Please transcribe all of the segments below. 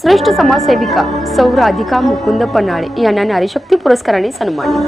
श्रेष्ठ समाजसेविका सौ राधिका मुकुंद पनाळे यांना नारीशक्ती पुरस्काराने सन्मानित.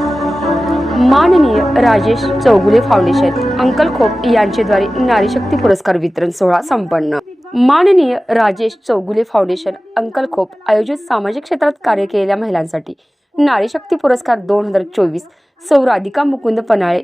माननीय राजेश चौगुले फाउंडेशन अंकल खोप यांच्याद्वारे नारीशक्ती पुरस्कार वितरण सोहळा संपन्न. माननीय राजेश चौगुले फाउंडेशन अंकल खोप आयोजित सामाजिक क्षेत्रात कार्य केलेल्या महिलांसाठी नारीशक्ती पुरस्कार दोन हजार चोवीस सौ राधिका मुकुंद पनाळे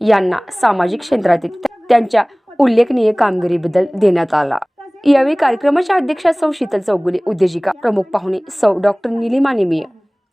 यांना सामाजिक क्षेत्रातील त्यांच्या उल्लेखनीय कामगिरीबद्दल देण्यात आला. यावेळी कार्यक्रमाच्या अध्यक्षा सौ शीतल चौगुले उद्योजिका प्रमुख पाहुणे सौ डॉक्टर निलिमा निमिय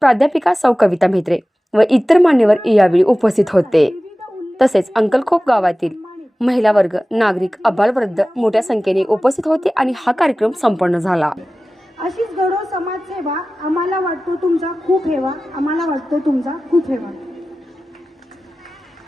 प्राध्यापिका सौ कविता म्हेत्रे व इतर मान्यवर यावेळी उपस्थित होते. तसेच अंकलखोप गावातील महिला वर्ग नागरिक अबालवृद्ध मोठ्या संख्येने उपस्थित होते आणि हा कार्यक्रम संपन्न झाला. अशीच घडो समाजसेवा आम्हाला वाटतो तुमचा खूप हेवा आम्हाला वाटतो तुमचा खूप हेवा.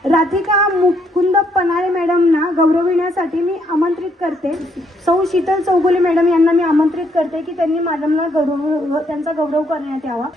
राधिका मुकुंद पनाळे मॅडमना गौरविण्यासाठी मी आमंत्रित करते. सौ शीतल चौगुले मॅडम यांना मी आमंत्रित करते की त्यांनी मॅडमला गौरव त्यांचा गौरव करण्यात यावा.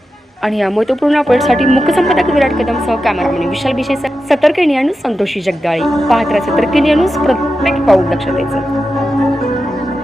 आणि या महत्त्वपूर्ण अपडेटसाठी मुख्य संपादक विराट कदम सह कॅमेरामॅन विशाल विशेष सतर्किणी आणि संतोषी जगदाळी. पाहत्रा सतर्किणी प्रत्येक पाऊल लक्षात द्यायचं